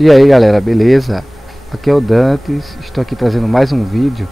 E aí galera, beleza? Aqui é o Dantes, estou aqui trazendo mais um vídeo.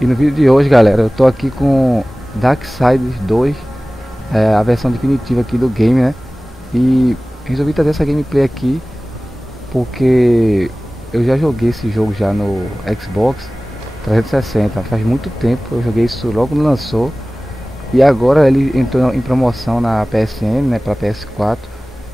E no vídeo de hoje galera, eu estou aqui com Darksiders 2 é, A versão definitiva aqui do game né? E resolvi trazer essa gameplay aqui Porque eu já joguei esse jogo já no Xbox 360 Faz muito tempo, eu joguei isso logo quando lançou. E agora ele entrou em promoção na PSN, né, para PS4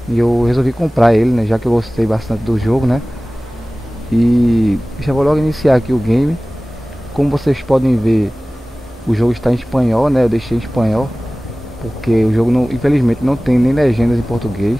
e eu resolvi comprar ele, né, já que eu gostei bastante do jogo, né? E já vou logo iniciar aqui o game. Como vocês podem ver, o jogo está em espanhol, né? Eu deixei em espanhol, porque o jogo não, infelizmente não tem nem legendas em português.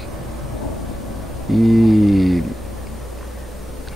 E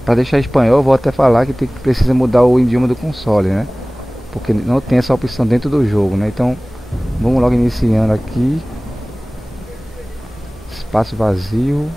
para deixar em espanhol, vou até falar que tem, precisa mudar o idioma do console, né? Porque não tem essa opção dentro do jogo, né? Então, vamos logo iniciando aqui espaço vazio.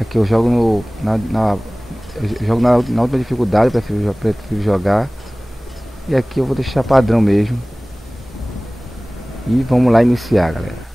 Aqui eu jogo no na, na eu jogo na, na última dificuldade prefiro, prefiro jogar. E aqui eu vou deixar padrão mesmo. E vamos lá iniciar galera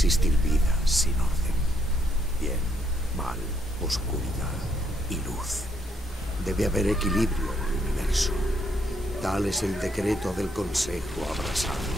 existir vida sin orden. Bien, mal, oscuridad y luz. Debe haber equilibrio en el universo. Tal es el decreto del Consejo Abrasado,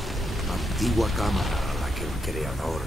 antigua cámara a la que el Creador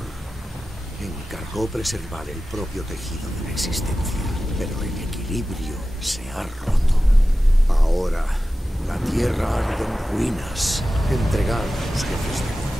encargó preservar el propio tejido de la existencia. Pero el equilibrio se ha roto. Ahora, la Tierra arde en ruinas, entregada a los jefes de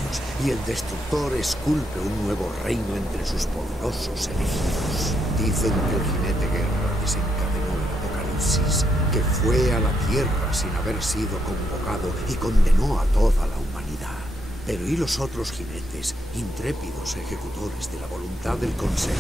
y el destructor esculpe un nuevo reino entre sus poderosos elegidos. Dicen que el jinete guerra desencadenó el apocalipsis, que fue a la tierra sin haber sido convocado y condenó a toda la humanidad. Pero ¿y los otros jinetes, intrépidos ejecutores de la voluntad del Consejo?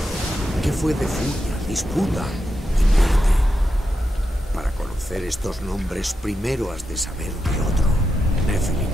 ¿Qué fue de furia, disputa y muerte? Para conocer estos nombres, primero has de saber de otro. Nephilim,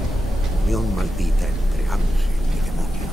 unión maldita ángel y demonio.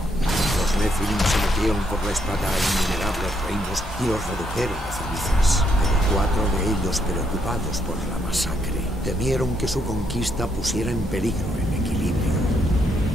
Los Nephilim se metieron por la espada a innumerables reinos y los redujeron a cenizas. Pero cuatro de ellos, preocupados por la masacre, temieron que su conquista pusiera en peligro el equilibrio.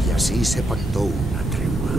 Y así se pactó una tregua.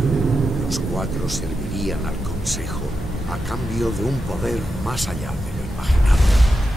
Los cuatro servirían al Consejo a cambio de un poder más allá de lo imaginado.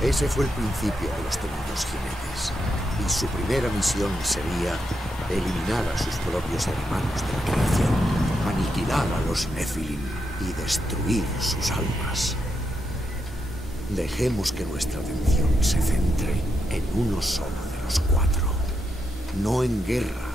Ese fue el principio de los temidos jinetes. Y su primera misión sería eliminar a sus propios hermanos de la creación, aniquilar a los Nephilim y destruir sus almas. Dejemos que nuestra atención se centre en uno solo de los cuatro. No en guerra,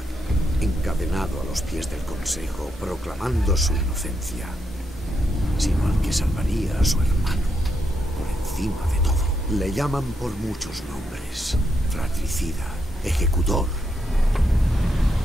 encadenado a los pies del Consejo, proclamando su inocencia, sino al que salvaría a su hermano por encima de todo. Le llaman por muchos nombres. Fratricida, ejecutor,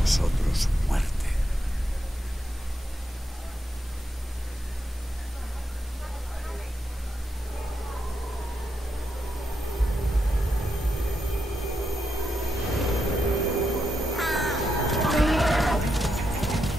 nosotros muerte.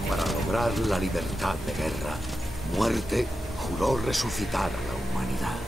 Para lograr la libertad de guerra, muerte juró resucitar a la humanidad.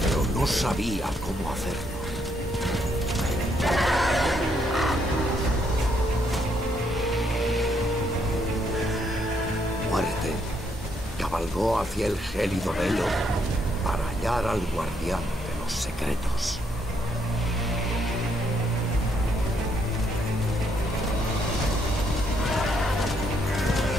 Pero no sabía cómo hacerlo. Cabalgó hacia el gélido velo para hallar al guardián de los secretos.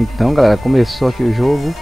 Então, galera, começou aqui o jogo.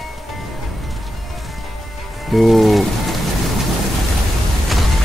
Eu...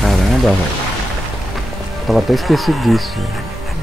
Caramba, velho. Tava até esquecido disso.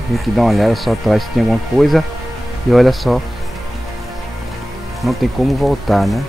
Tem que dar uma olhada só atrás se tem alguma coisa. E olha só. Não tem como voltar, né?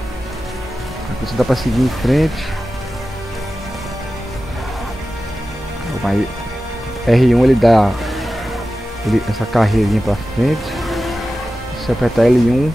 Aqui só dá pra seguir em frente. Mas R1 ele dá ele, essa carreirinha pra frente. Se apertar L1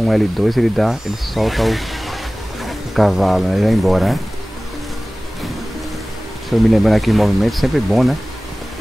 com L2 ele dá, ele solta o, o cavalo, né? Vai embora, né? Se eu me lembrando aqui movimento, sempre bom, né?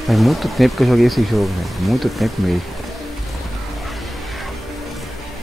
Faz muito tempo que eu joguei esse jogo, velho. Muito tempo mesmo.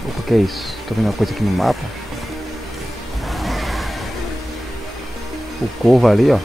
Opa, que é isso? Tô vendo uma coisa aqui no mapa. O corvo ali, ó.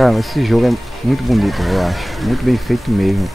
Cara, esse jogo é muito bonito, eu acho. Muito bem feito mesmo.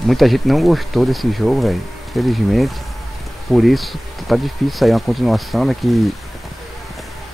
Muita gente não gostou desse jogo, velho. Felizmente. Por isso tá difícil sair uma continuação, né? Que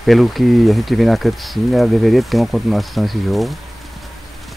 pelo que a gente vê na cutscene, ela deveria ter uma continuação esse jogo.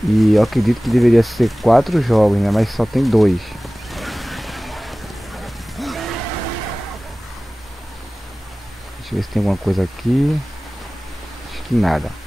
E eu acredito que deveria ser quatro jogos, né? Mas só tem dois. Deixa eu ver se tem alguma coisa aqui. Acho que nada.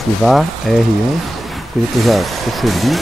Esquivar é R1, coisa que eu já percebi.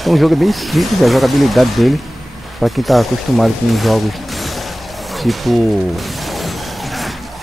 Então o jogo é bem simples, a jogabilidade dele, para quem está acostumado com jogos tipo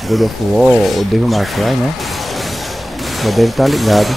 God of War ou Devil May Cry, né? Já deve estar tá ligado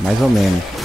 mais ou menos.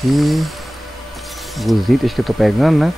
Aqui os itens que eu tô pegando, né?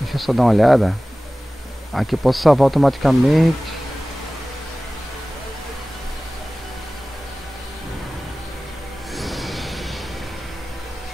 Deixa eu só dar uma olhada. Aqui eu posso salvar automaticamente.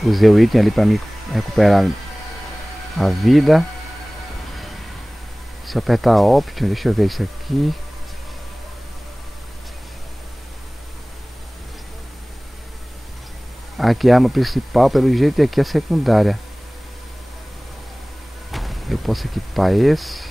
Usei o item ali para me recuperar a vida. Se eu apertar Option, deixa eu ver isso aqui. Aqui a arma principal, pelo jeito, e aqui a secundária. Eu posso equipar esse.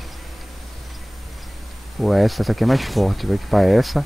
Ou essa, essa aqui é mais forte. Vou equipar essa.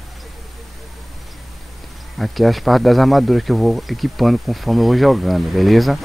Aqui é as partes das armaduras que eu vou equipando conforme eu vou jogando, beleza?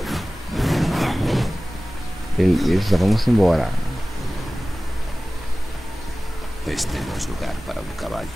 Beleza, vamos embora. Este não é lugar para um cavalo.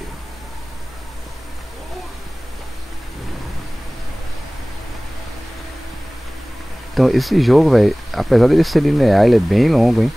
Então esse jogo, velho, apesar dele ser linear, ele é bem longo, hein?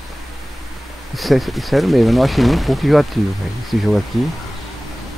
Isso é, sério mesmo, eu não achei nem um pouco enjoativo, velho. Esse jogo aqui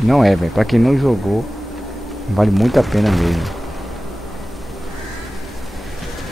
não é, velho. Pra quem não jogou, Vale muito a pena mesmo.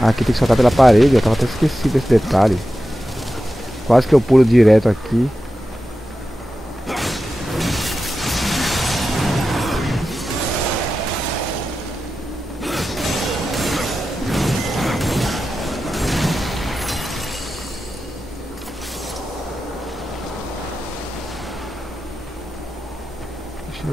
Ah, aqui tem que soltar pela parede, eu tava até esquecido desse detalhe. Quase que eu pulo direto aqui.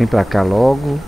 Tem pra cá logo.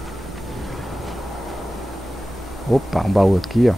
Opa, um baú aqui, ó.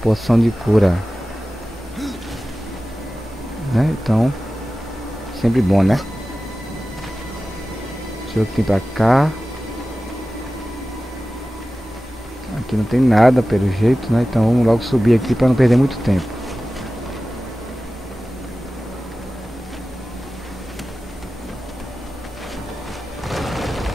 Poção de cura. Né? Então, sempre bom, né? Deixa eu tem pra cá. Aqui não tem nada pelo jeito, né? Então vamos logo subir aqui para não perder muito tempo.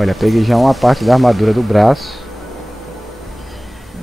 Olha, peguei já uma parte da armadura do braço.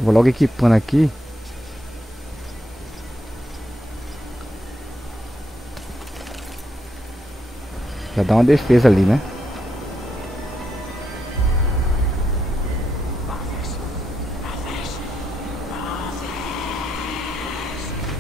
Vou logo equipando aqui. Já dá uma defesa ali, né?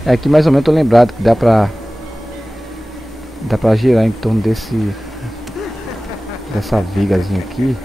É aqui mais ou menos eu tô lembrado que dá pra... Dá pra girar em torno desse dessa vigazinha aqui.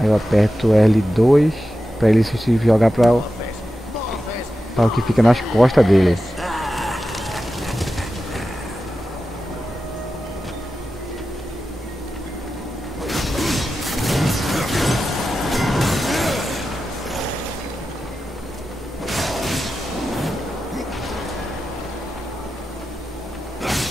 Aí eu aperto L2 para ele se jogar para o que fica nas costas dele.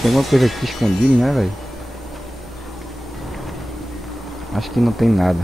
Tem alguma coisa aqui escondida, né, velho? Acho que não tem nada.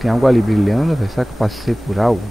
Tem algo ali brilhando, velho? Será que eu passei por algo?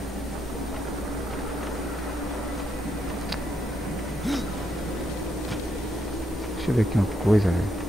Deixa eu ver aqui uma coisa, velho.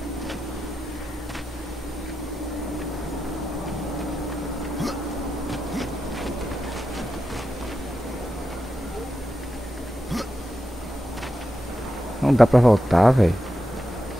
Não dá pra voltar, velho.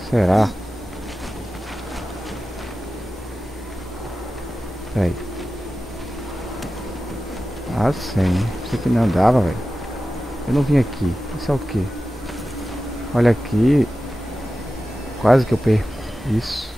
Será? Peraí. Ah, sim. Isso aqui não dava, velho. Eu não vim aqui. Isso é o que? Olha aqui. Quase que eu perco. Isso.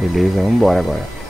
Beleza, vamos embora agora.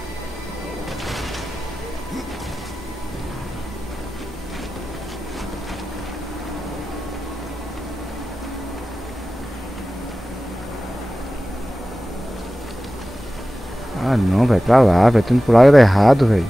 Ah não, velho, pra lá, velho. Tô indo pro lado errado, velho.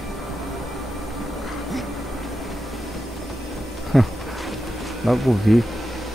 Logo vi.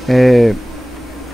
É.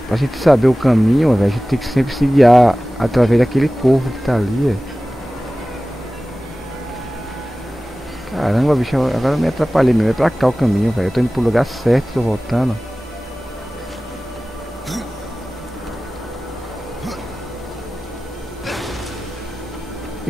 Pra gente saber o caminho, velho, a gente tem que sempre se guiar através daquele corvo que tá ali, véio. Caramba, bicho, agora eu me atrapalhei mesmo. É pra cá o caminho, velho. Eu tô indo pro lugar certo, tô voltando.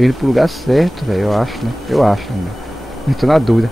Eu indo pro lugar certo, velho, eu acho, né? Eu acho ainda. Não tô na dúvida.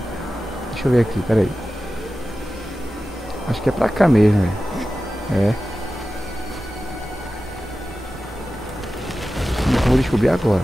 Deixa eu ver aqui, peraí. Acho que é pra cá mesmo, velho. É. Eu vou descobrir agora.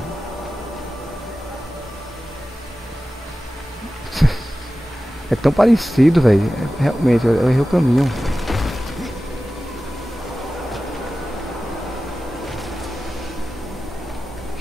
é tão parecido, velho. É, realmente, eu errei o caminho.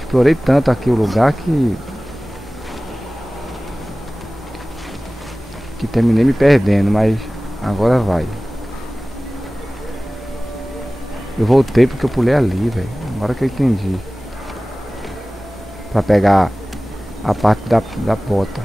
Explorei tanto aqui o lugar que que terminei me perdendo, mas agora vai. Eu voltei porque eu pulei ali, velho. Agora que eu entendi. Pra pegar a parte da, da bota.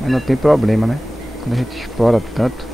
Mas não tem problema, né? Quando a gente explora tanto,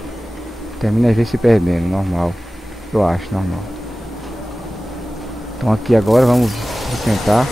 termina às vezes se perdendo, normal. Eu acho normal. Então aqui agora vamos tentar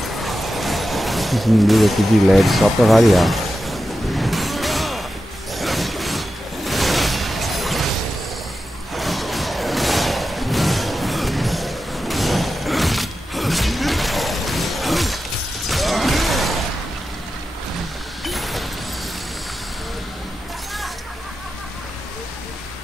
os inimigos aqui de leve só para variar.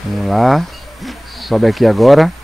Vamos lá. Sobe aqui agora.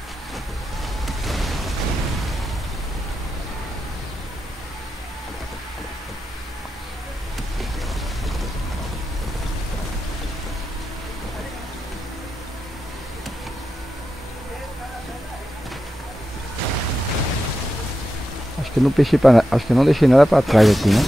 Eu não deixei para acho que eu não deixei nada para trás aqui, né?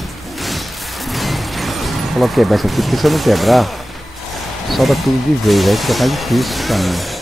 Vou quebrar isso aqui, porque se eu não quebrar, sobra tudo de vez, aí fica mais difícil para mim.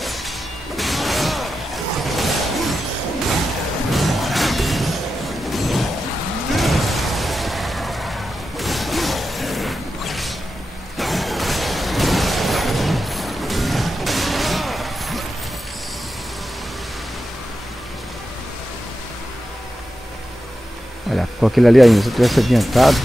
Com aquele ali ainda, se eu tivesse adiantado.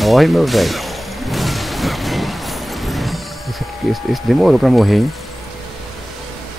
Corre, meu velho. Esse, esse, esse, demorou pra morrer, hein?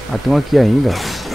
Ah, tem um aqui ainda. Tem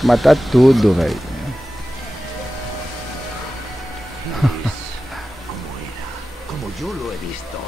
que matar tudo, velho. como yo lo he visto.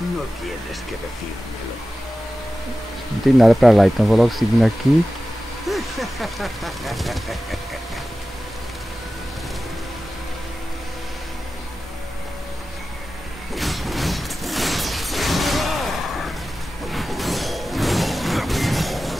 No tienes que decírmelo. Não tem nada pra lá, então vou logo seguindo aqui.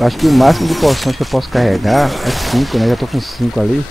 Acho que o máximo de poções que eu posso carregar é 5, né? Já tô com 5 ali.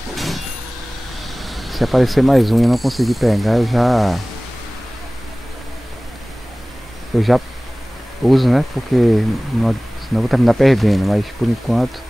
Se aparecer mais um e eu não conseguir pegar, eu já... Eu já uso, né? Porque não, senão eu vou terminar perdendo, mas por enquanto...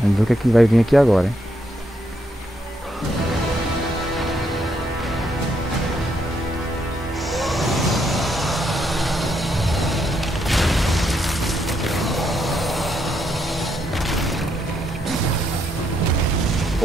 Vamos ver o que, é que vai vir aqui agora, hein?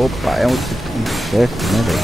Opa, é um, um chefe, né, velho?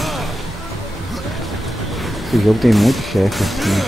Esse jogo tem muito chefe assim.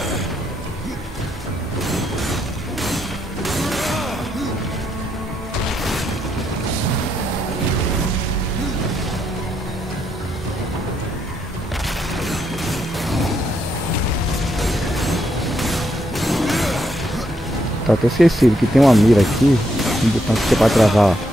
Tá até esquecido que tem uma mira aqui, um botão que você pode travar no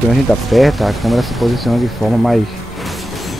quando a gente aperta, a câmera se posiciona de forma mais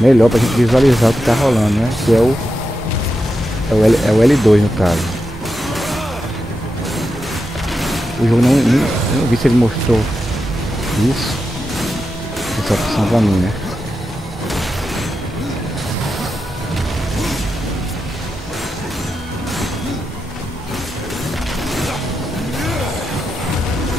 melhor pra gente visualizar o que tá rolando, né? Que é o é o, L, é o L2 no caso. O jogo não, não, não vi se ele mostrou isso. Essa opção pra mim, né?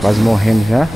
Quase morrendo já.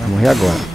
Vai morrer agora.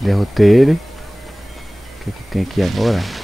Derrotei ele. O que, que tem aqui agora?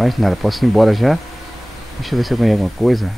Mais nada, posso ir embora já? Deixa eu ver se eu ganhei alguma coisa.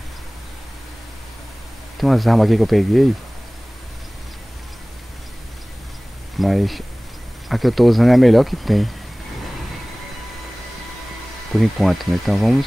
Tem umas armas aqui que eu peguei. Mas a que eu estou usando é a melhor que tem. Por enquanto, né? Então vamos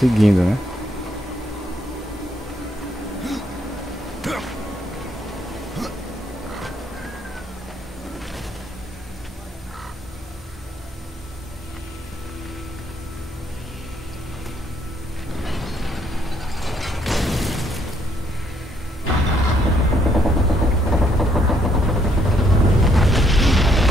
seguindo, né?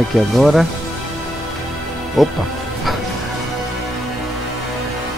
Aqui agora. Opa!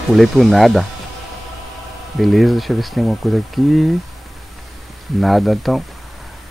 Pulei pro nada. Beleza, deixa eu ver se tem alguma coisa aqui. Nada, então.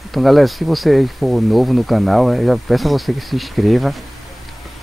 Então galera, se você for novo no canal, eu já peço a você que se inscreva.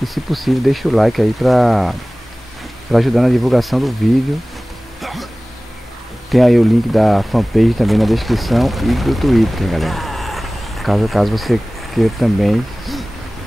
E se possível, deixa o like aí pra, pra ajudar na divulgação do vídeo. Tem aí o link da fanpage também na descrição e do Twitter, galera. Caso, caso você queira também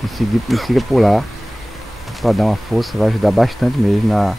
Consegui, consiga pular para dar uma força, vai ajudar bastante mesmo na,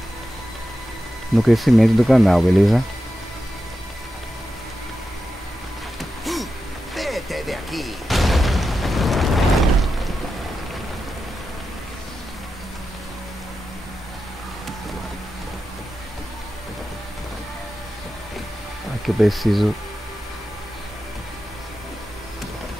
no crescimento do canal, beleza? Aqui eu preciso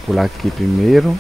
pular aqui primeiro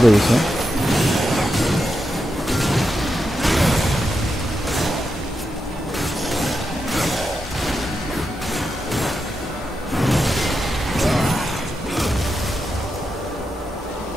vida isso, né?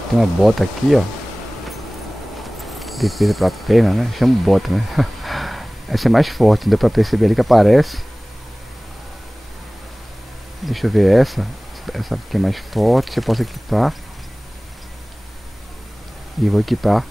Tem uma bota aqui, ó. Defesa pra perna, né? Chama bota, né? Essa é mais forte, deu pra perceber ali que aparece. Deixa eu ver essa. Essa aqui é mais forte, eu posso equipar. E vou equipar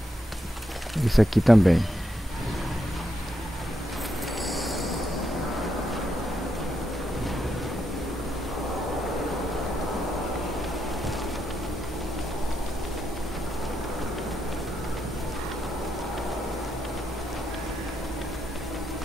isso aqui também.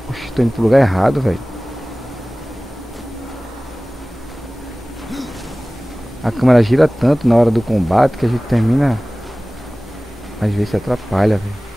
Oxe, tô indo pro lugar errado, velho. A câmera gira tanto na hora do combate que a gente termina às vezes atrapalha, velho.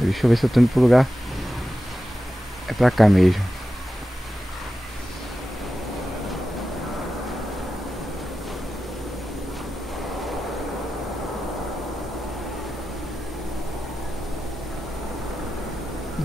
Deixa eu ver se eu tô indo pro lugar. É pra cá mesmo.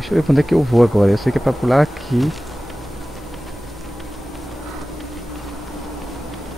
Deixa eu ver pra onde é que eu vou agora. Eu sei que é pra pular aqui.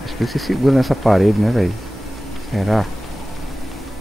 Acho que ele se segura nessa parede, né, velho? Será?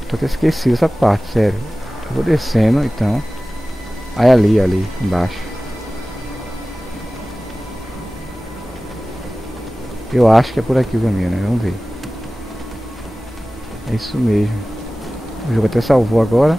Tô até esquecido essa parte, sério. Eu vou descendo, então. Aí ali, ali, embaixo. Eu acho que é por aqui o caminho, né? Vamos ver. É isso mesmo. O jogo até salvou agora.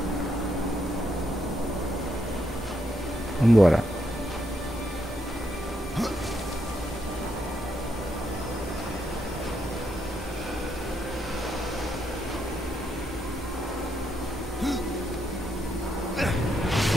Vambora.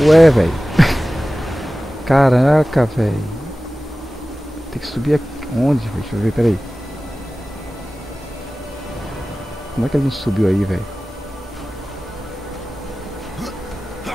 Ué, velho. Caraca, velho. Tem que subir aqui. onde? Deixa eu ver, peraí. Como é que ele não subiu aí, velho?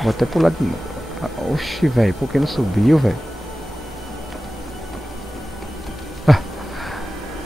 Vou até pular de novo. Oxi, velho, por que não subiu, velho?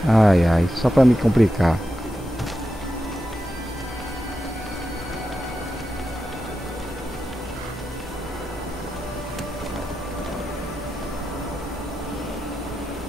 Ai, ai, só pra me complicar.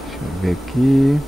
Deixa eu ver aqui.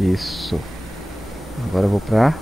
Isso. Agora eu vou pra...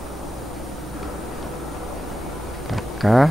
Pra cá.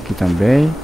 Aqui também.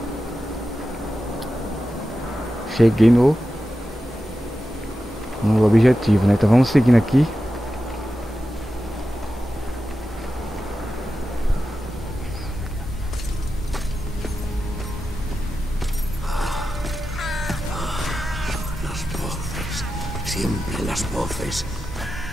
Cheguei no... No objetivo, né? Então vamos seguindo aqui.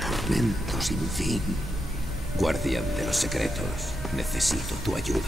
Tormento sin fin. Guardián de los secretos, necesito tu ayuda.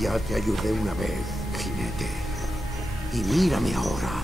Ya te ayudé una vez, jinete. Y mírame ahora.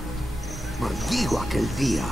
Maldigo aquel día.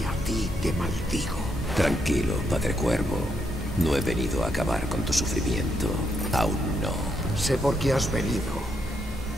Y a ti te maldigo. Tranquilo, Padre Cuervo. No he venido a acabar con tu sufrimiento. Aún no. Sé por qué has venido.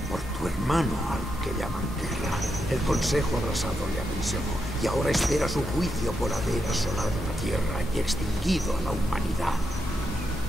Por tu hermano al que llaman guerra. El Consejo Arrasado le aprisionó y ahora espera su juicio por haber asolado la Tierra y extinguido a la humanidad.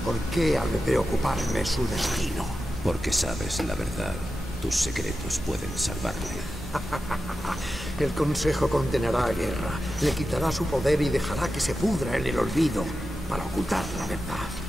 ¿Por qué ha de preocuparme su destino? Porque sabes la verdad. Tus secretos pueden salvarle. el Consejo condenará a Guerra, le quitará su poder y dejará que se pudra en el olvido para ocultar la verdad.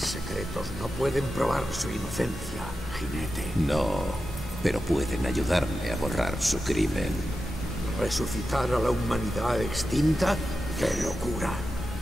Mis secretos no pueden probar su inocencia, jinete. No, pero pueden ayudarme a borrar su crimen. ¿Resucitar a la humanidad extinta? ¡Qué locura!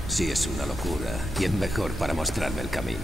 Si es una locura, ¿quién mejor para mostrarme el camino?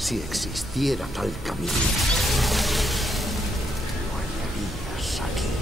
Si existiera tal camino, lo hallarías aquí.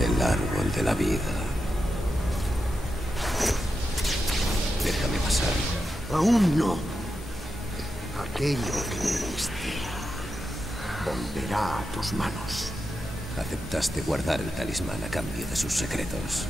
El árbol de la vida. Déjame pasar. Aún no. Aquello que me diste volverá a tus manos. Aceptaste guardar el talismán a cambio de sus secretos.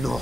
No.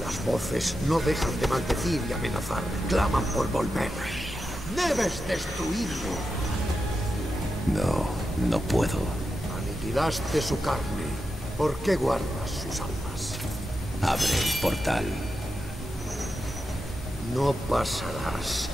Las voces no dejan de maldecir y amenazar. Claman por volver. Debes destruirlo. No, no puedo. Aniquilaste su carne. ¿Por qué guardas sus almas? Abre el portal. No pasarás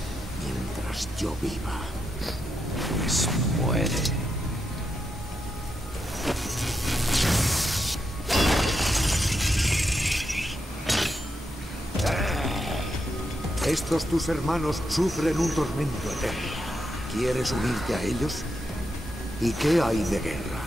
mientras yo viva. Pues muere. Estos tus hermanos sufren un tormento eterno. ¿Quieres unirte a ellos? ¿Y qué hay de guerra?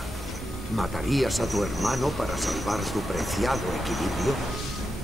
¿Matarías a tu hermano para salvar tu preciado equilibrio?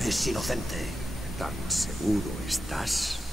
Es inocente. ¿Tan seguro estás?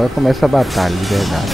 Agora começa a batalha de verdade.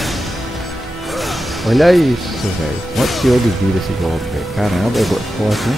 Olha isso, velho. Quanto tirou de vida esse golpe, velho. Caramba, é forte, hein?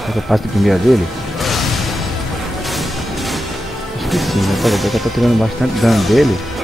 Será que eu passo de primeira dele? Acho que sim, né? Peraí, que eu tô tirando bastante dano dele.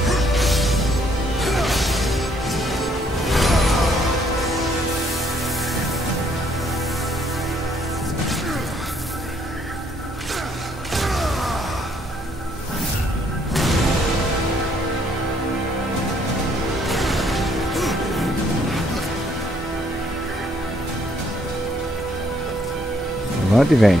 Levanta e vem.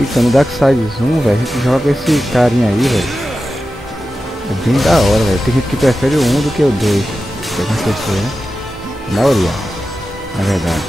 Eita, no Darksiders 1, velho, a gente joga esse carinha aí, velho. É bem da hora, velho. Tem gente que prefere o 1 do que o 2. Que aconteceu, né? A maioria, na verdade.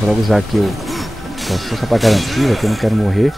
Vou usar aqui o só para garantir, que eu não quero morrer.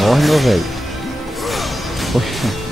Morre, meu velho. Poxa.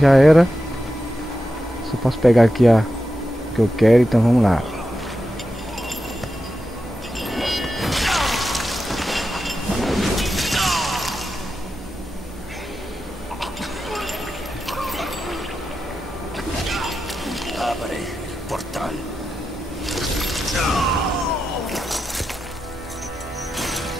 Já era. Só posso pegar aqui a que eu quero, então vamos lá.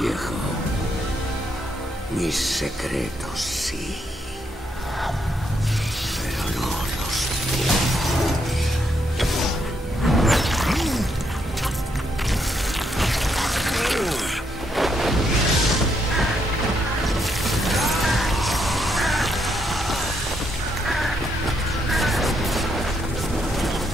Viejo. Mis secretos, sí. Pero no los Então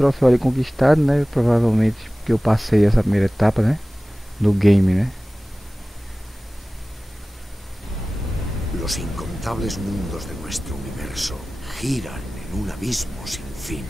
troféu ali conquistado, né? Porque eu passei essa primeira etapa, né? Game? Los incontables mundos de nuestro universo giran en un abismo sin fin.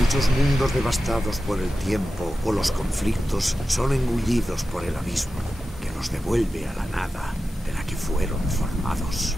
Muchos mundos devastados por el tiempo o los conflictos son engullidos por el abismo, que los devuelve a la nada de la que fueron formados.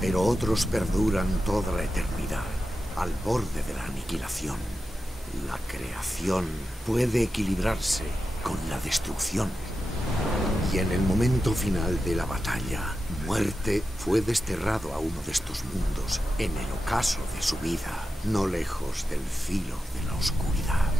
Pero otros perduran toda la eternidad, al borde de la aniquilación. La creación puede equilibrarse con la destrucción. Y en el momento final de la batalla, Muerte fue desterrado a uno de estos mundos, en el ocaso de su vida, no lejos del filo de la oscuridad.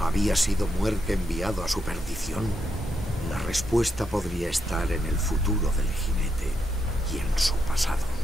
¿Había sido Muerte enviado a su perdición? La respuesta podría estar en el futuro del jinete y en su pasado.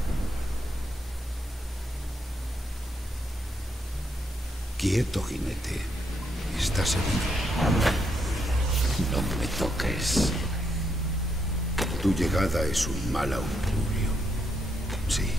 Quieto, jinete. Estás herido. No me toques. Tu llegada es un mal augurio. Sí,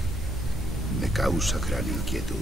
me causa gran inquietud.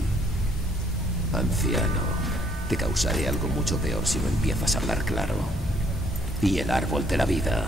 Anciano, te causaré algo mucho peor si no empiezas a hablar claro. Y el árbol de la vida.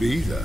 Vida.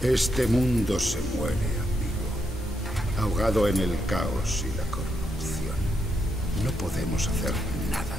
Este mundo se muere, amigo. Ahogado en el caos y la corrupción. No podemos hacer nada.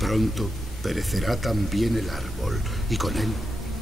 Pronto perecerá también el árbol y con él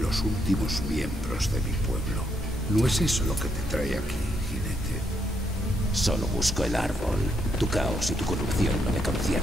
los últimos miembros de mi pueblo. ¿No es eso lo que te trae aquí, jinete? Solo busco el árbol. Tu caos y tu corrupción no me conciernen.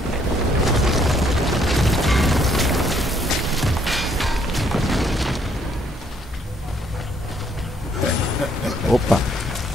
Opa!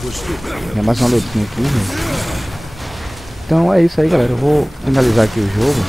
Lutinha aqui, gente. Então é isso aí, galera. Eu vou finalizar aqui o jogo.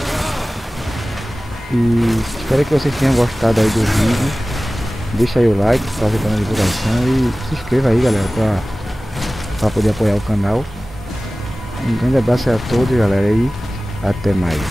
E espero que vocês tenham gostado aí do vídeo. Deixa aí o like para ajudar na divulgação e se inscreva aí, galera, para para poder apoiar o canal. Um grande abraço a todos, galera, e até mais.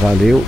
Valeu.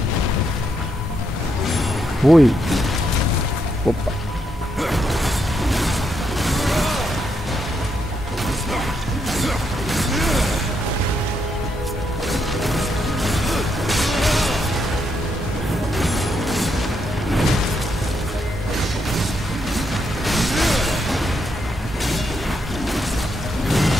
Fui. Opa.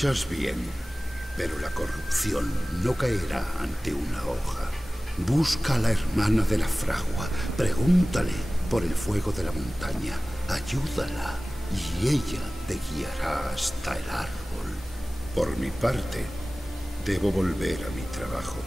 Luchas bien, pero la corrupción no caerá ante una hoja. Busca a la hermana de la fragua, pregúntale por el fuego de la montaña, ayúdala y ella te guiará hasta el árbol. Por mi parte, debo volver a mi trabajo.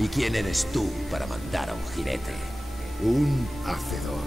¿Y quién eres tú para mandar a un jinete? Un hacedor.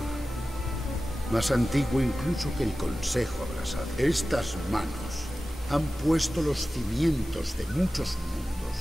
Más antiguo incluso que el Consejo Abrasado. Estas manos han puesto los cimientos de muchos mundos.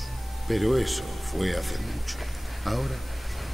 Pero eso fue hace mucho. Ahora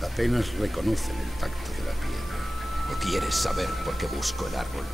apenas reconocen el tacto de la piedra. ¿O quieres saber por qué busco el árbol?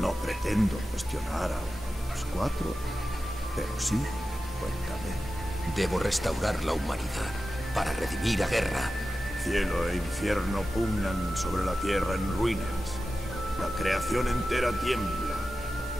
No pretendo cuestionar a uno de los cuatro, pero sí, cuéntame. Debo restaurar la humanidad para redimir a guerra. Cielo e infierno pugnan sobre la tierra en ruinas. La creación entera tiembla.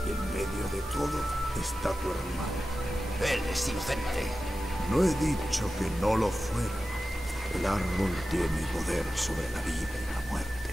Y en medio de todo, está tu hermano. Él es inocente. No he dicho que no lo fuera. El árbol tiene poder sobre la vida y la muerte.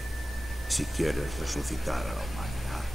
Si quieres resucitar a la humanidad,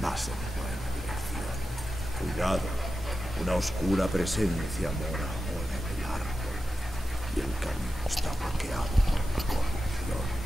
vas en buena dirección. Cuidado, una oscura presencia mora ahora en el árbol y el camino está bloqueado Lord.